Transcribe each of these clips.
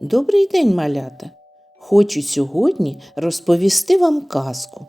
Добрий день, малята! Хочу сьогодні розповісти вам казку.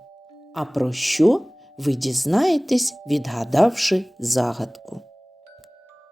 А про що ви дізнаєтесь, відгадавши загадку.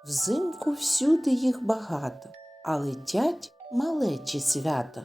Взимку всюди їх багато, а летять малечі свято.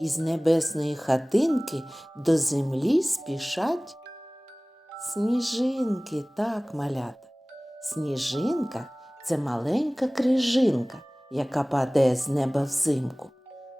Із небесної хатинки до землі спішать сніжинки, так, малята. Сніжинка це маленька крижинка, яка падає з неба взимку.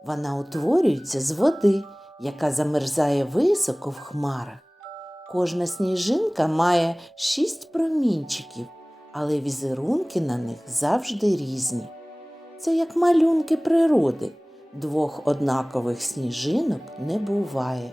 Вона утворюється з води, яка замерзає високо в хмарах. Кожна сніжинка має шість промінчиків, але візерунки на них завжди різні. Це як малюнки природи. Двох однакових сніжинок не буває,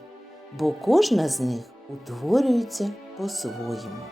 бо кожна з них утворюється по-своєму.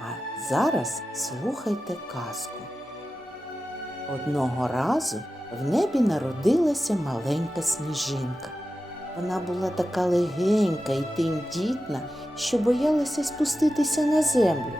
А зараз слухайте казку. Одного разу в небі народилася маленька сніжинка. Вона була така легенька і тендітна, що боялася спуститися на землю.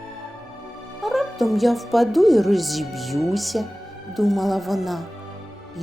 А раптом я впаду і розіб'юся, думала вона.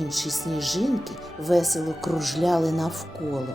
Інші сніжинки весело кружляли навколо,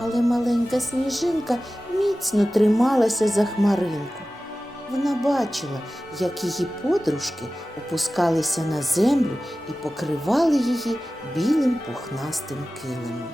але маленька сніжинка міцно трималася за хмаринку. Вона бачила, як її подружки опускалися на землю і покривали її білим пухнастим килимом.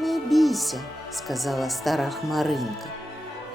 Не бійся, сказала стара хмаринка,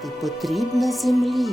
ти потрібна землі.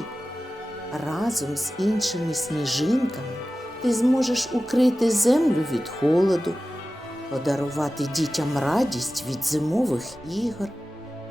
Разом з іншими сніжинками ти зможеш укрити землю від холоду, подарувати дітям радість від зимових ігор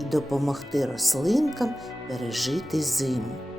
і допомогти рослинкам пережити зиму.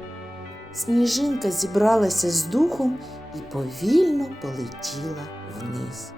Сніжинка зібралася з духом і повільно полетіла вниз.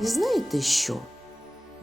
І знаєте що?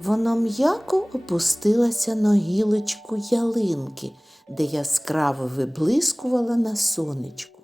Вона м'яко опустилася на гілочку ялинки, де яскраво виблискувала на сонечку.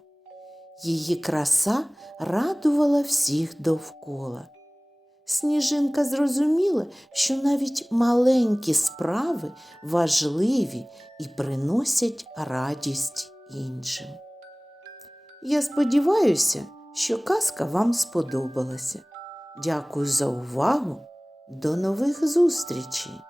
Її краса радувала всіх довкола. Сніжинка зрозуміла, що навіть маленькі справи важливі і приносять радість іншим. Я сподіваюся, що казка вам сподобалася. Дякую за увагу. До нових зустрічей!